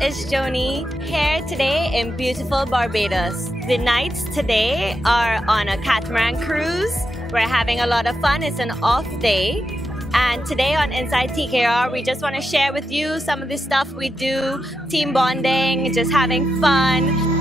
it's Joni here today in beautiful Barbados. The Knights today are on a catamaran cruise. We're having a lot of fun. It's an off day. And today on Inside TKR, we just want to share with you some of the stuff we do, team bonding, just having fun.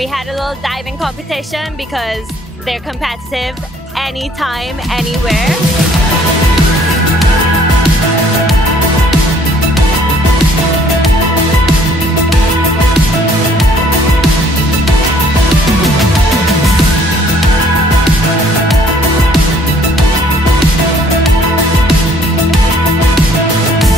We had a little diving competition because they're competitive anytime, anywhere.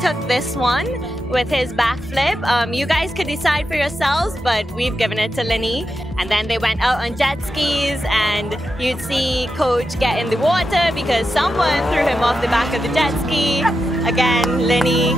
took this one with his backflip. Um, you guys could decide for yourselves, but we've given it to Lenny. And then they went out on jet skis, and you'd see Coach get in the water because someone threw him off the back of the jet ski. Again, Lenny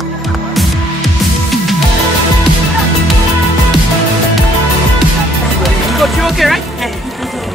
Coach, you okay, right?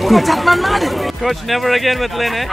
Coach, that man. Coach, never again with Lenny.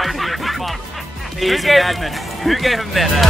He's a admin. Who gave him that? Uh,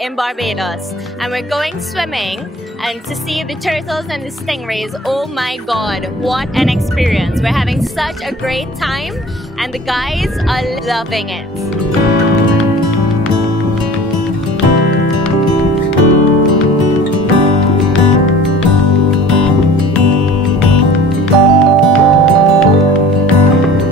In Barbados, and we're going swimming and to see the turtles and the stingrays. Oh my god, what an experience! We're having such a great time, and the guys are loving it.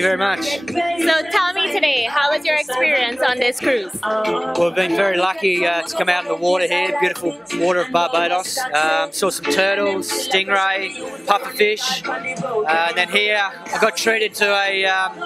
You very much. So tell me today, how was your experience on this cruise? Well, we've been very lucky uh, to come out in the water here, beautiful water of Barbados. Um, saw some turtles, stingray, pufferfish. Uh, and then here, I got treated to a um,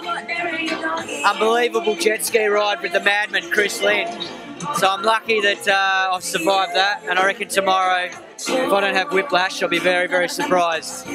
unbelievable jet ski ride with the madman Chris Lynn. So I'm lucky that uh, I've survived that, and I reckon tomorrow, if I don't have whiplash, I'll be very, very surprised.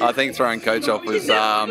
I think throwing coach off was um,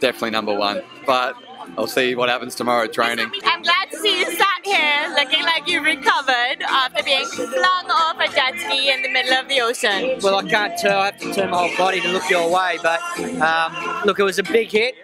definitely number one, but I'll see what happens tomorrow at training. I'm glad to see you sat here looking like you recovered after being flung off a jet ski in the middle of the ocean. Well, I can't tell. I have to turn my whole body to look your way. But um, look, it was a big hit.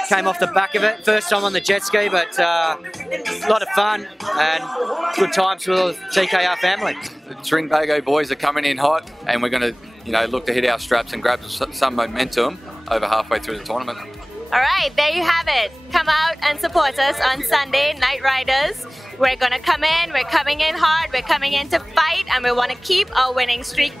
Came off the back of it. First time on the jet ski, but uh, a lot of fun and good times with the TKR family. The Trinbago boys are coming in hot, and we're going to, you know, look to hit our straps and grab some momentum over halfway through the tournament. All right, there you have it. Come out and support us on Sunday, Knight Riders. We're gonna come in, we're coming in hard, we're coming in to fight, and we wanna keep our winning streak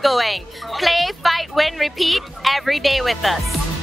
going. Play, fight, win, repeat every day with us.